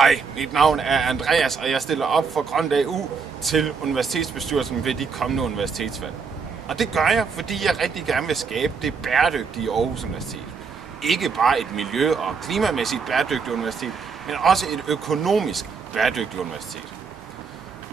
Hej, mit navn er Andreas, og jeg stiller op for Grøn Dag U til Universitetsbestyrelsen ved de kommende universitetsvalg. Og det gør jeg, fordi jeg rigtig gerne vil skabe det bæredygtige Aarhus Universitet. Ikke bare et miljø- og klimamæssigt bæredygtigt universitet, men også et økonomisk bæredygtigt universitet.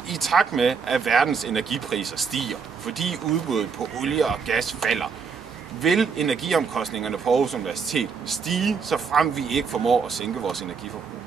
I takt med, at verdens energipriser stiger, fordi udbuddet på olie og gas falder, vil energiomkostningerne på Aarhus Universitet stige, så frem vi ikke formår at sænke vores energiforbrug.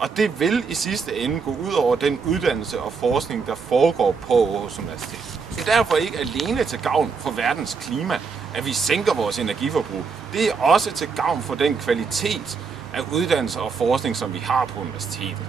Og det vil i sidste ende gå ud over den uddannelse og forskning, der foregår på Aarhus Universitet. Det er derfor ikke alene til gavn for verdens klima, at vi sænker vores energiforbrug. Det er også til gavn for den kvalitet af uddannelse og forskning, som vi har på universitetet.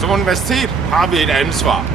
Som universitet har vi et ansvar.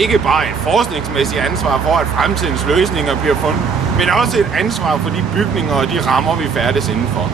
Ikke bare et forskningsmæssigt ansvar for, at fremtidens løsninger bliver fundet, men også et ansvar for de bygninger og de rammer, vi færdes indenfor.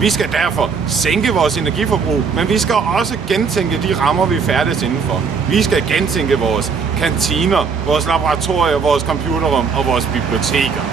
Vi skal derfor sænke vores energiforbrug, men vi skal også gentænke de rammer, vi færdes indenfor. Vi skal gentænke vores kantiner, vores laboratorier, vores computerrum og vores biblioteker.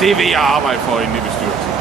Det vil jeg arbejde for inde i bestyrelsen.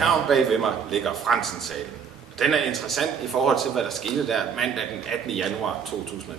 Herom bag ved mig ligger Fransensalen. Den er interessant i forhold til, hvad der skete der mandag den 18. januar 2009.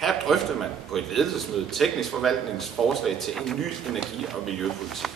Her drøftede man på et ledelsesmøde teknisk forvaltningsforslag til en ny energi- og miljøpolitik.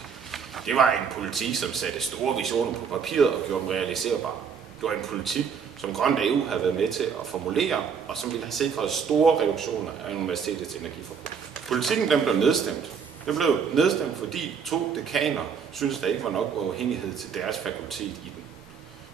Det var en politik, som satte store visioner på papiret og gjorde dem realiserbare. Det var en politik, som Grøn EU havde været med til at formulere, og som ville have sikret store reduktioner af universitetets energiforbrug. Politikken den blev nedstemt. Den blev nedstemt, fordi to dekaner syntes, der ikke var nok uafhængighed til deres fakultet i den.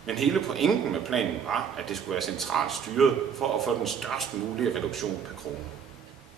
Men hele pointen med planen var, at det skulle være centralt styret for at få den størst mulige reduktion per krone.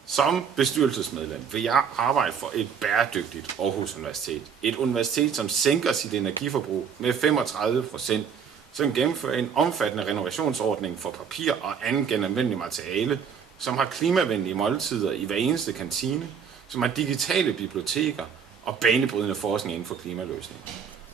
Som bestyrelsesmedlem vil jeg arbejde for et bæredygtigt Aarhus Universitet. Et universitet, som sænker sit energiforbrug med 35 procent, som gennemfører en omfattende renovationsordning for papir og anden genanvendelig materiale, som har klimavenlige måltider i hver eneste kantine, som har digitale biblioteker og banebrydende forskning inden for klimaløsninger.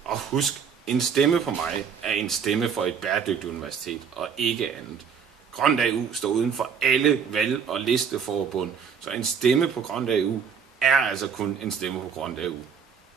Og husk, en stemme for mig er en stemme for et bæredygtigt universitet, og ikke andet. Grøn U står uden for alle valg- og listeforbund, så en stemme på Grøn U er altså kun en stemme på Grøn U.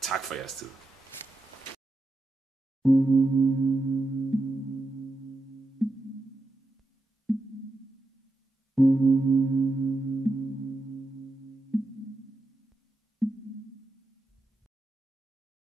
Tak for jeres tid.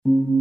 thank you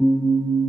Mm-hmm.